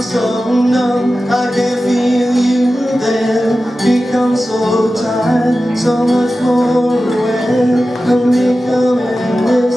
become so numb I can't feel you there. Become so tired, so much more aware. I'm becoming this.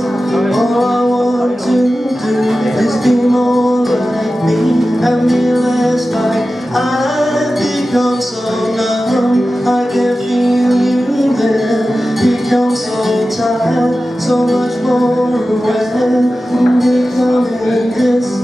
All I want to do is be more like me. And be less like I've become so numb I can't feel you there. Become so tired, so much more aware. I'm becoming this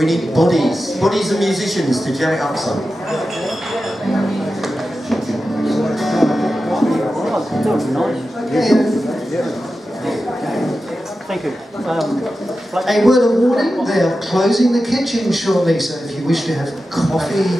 We need bodies, bodies of musicians to jam it up some. Thank you. Um, A word of warning, they are closing the kitchen shortly, so if you wish to have coffee,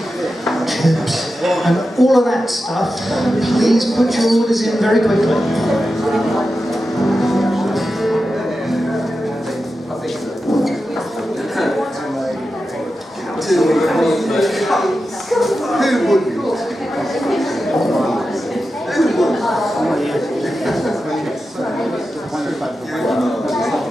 chips, and all of that stuff, please put your orders in very quickly.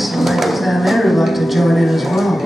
Some ladies down there who'd like to join in as well.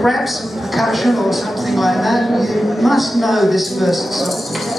Grab some percussion or something like that. You must know this first song.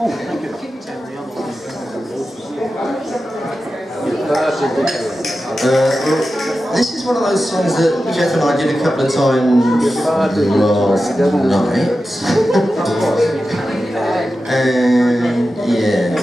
Uh, this is one of those songs that Jeff and I did a couple of times last night. and yeah.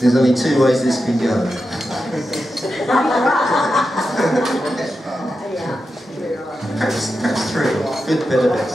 There's only two ways this can go. that's, perhaps three. Good, better, best.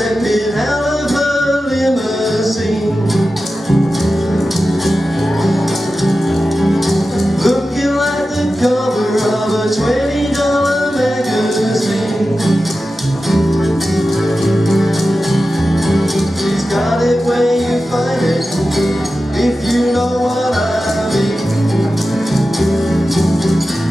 Stepping out of her limousine.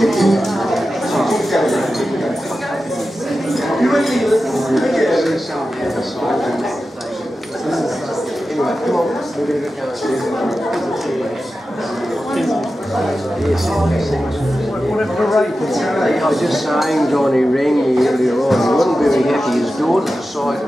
I was just saying, Johnny rang me earlier on. He wasn't very happy. His daughter decided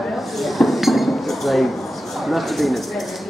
that they must have been his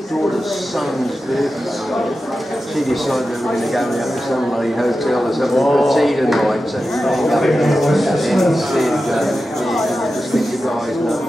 daughter's son's birthday. She decided they were going to go out to some bloody hotel or something for tea tonight. So and said, uh, yeah, just let you guys know.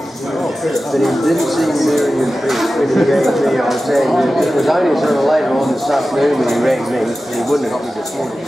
But he didn't seem very impressed when he gave me. I was saying it was only sort of later on this afternoon when he rang me. and He wouldn't have got me this morning.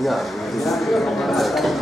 No.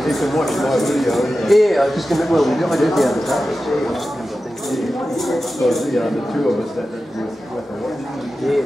You can watch my video. Yeah, I was just gonna. Well, we did- I did the other day. Because, you know, the two of us that, that was worth a watch. Yeah.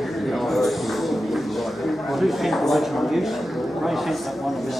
Well, who sent the original? You sent, Ray sent that one of the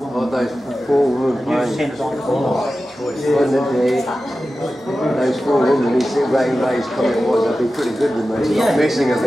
oh, those three Oh, women. those four women You sent on. Wasn't? Those four women, he said Ray Ray's comment was, I'd be pretty good with me, not messing about.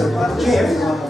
Before we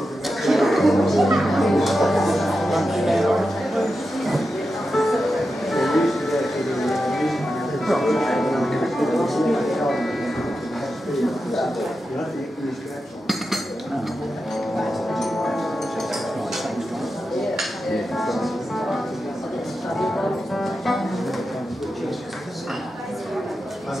Thank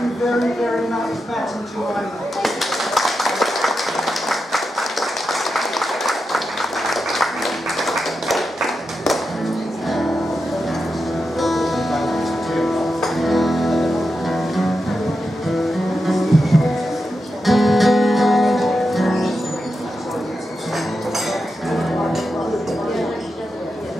you very, very much, Matt and Joanne.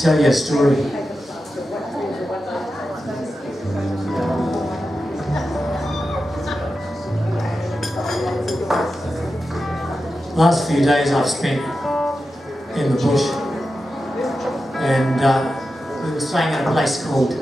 Tell you a story. Last few days I've spent in the bush, and uh, we were staying at a place called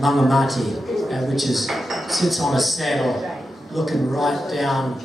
Mangamati, uh, which is sits on a saddle, looking right down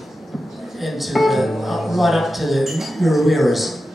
into the uh, right up to the Uruwiras,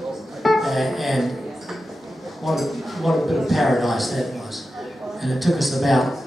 uh, and what a, what a bit of paradise that was. And it took us about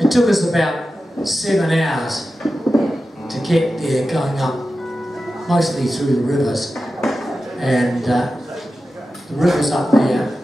it took us about seven hours to get there, going up mostly through the rivers, and uh, the rivers up there.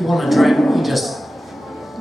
You want to drink, you just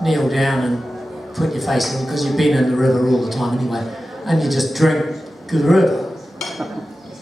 kneel down and put your face in because you've been in the river all the time anyway, and you just drink the river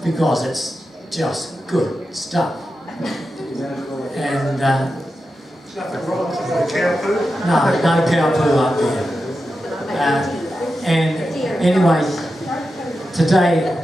because it's just good stuff. And uh, no, no cow poo up there. Uh, and anyway, today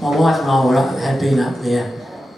my wife and I were up, had been up there.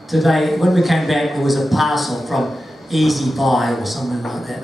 Today, when we came back, there was a parcel from EziBuy or something like that.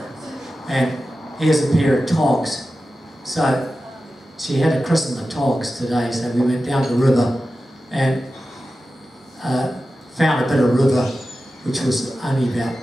And here's a pair of togs. So she had to christen the togs today, so we went down the river and uh, found a bit of river which was only about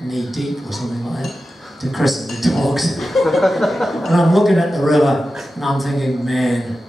knee deep or something like that to christen the dogs. and I'm looking at the river and I'm thinking, man,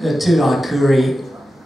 the Tutaekuri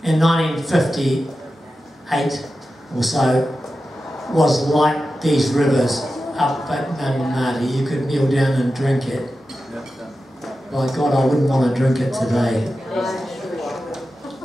in 1958 or so was like these rivers up at Manamati. You could kneel down and drink it by God, I wouldn't want to drink it today.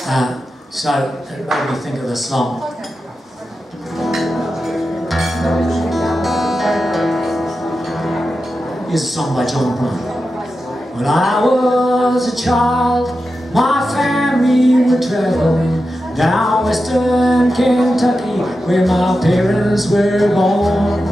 Uh, so it made me think of the song. Here's a song by John Prine. When I was a child, my family would travel down western Kentucky where my parents were born.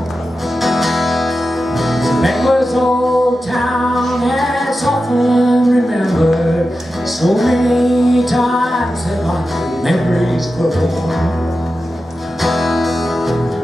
Was old town that's often remembered so many times that my memories were born.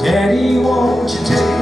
Daddy, won't you take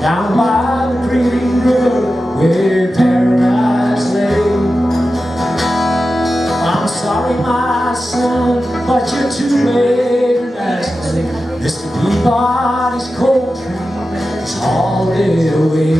down by the Green River where paradise lay? I'm sorry, my son, but you're too late and me. Mr. Peabody's coal train is hauled away.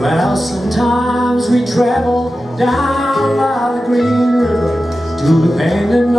Well, sometimes we travel down by the Green River to the abandoned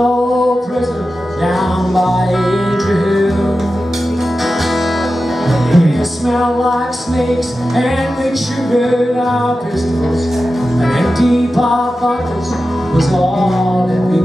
It smelled like snakes and we sugared our pistols An empty pop bottles was all that we.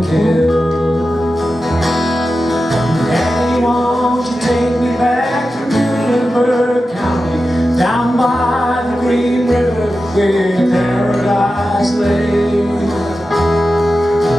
Daddy, won't you take me back to County down by the Green River where paradise lay?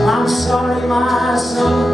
I'm sorry, my son,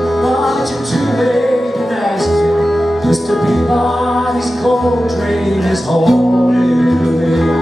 Mr. Peabody's coal train is hauling away.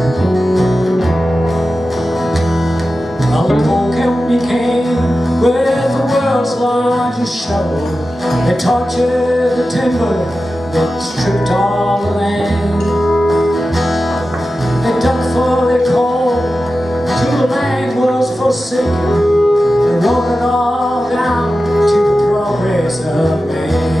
amém.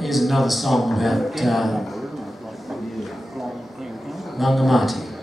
Here's another song about uh, Mangamati.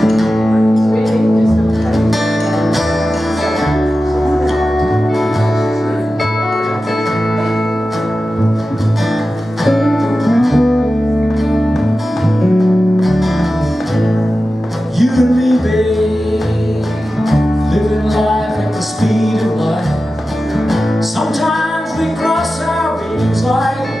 Beams like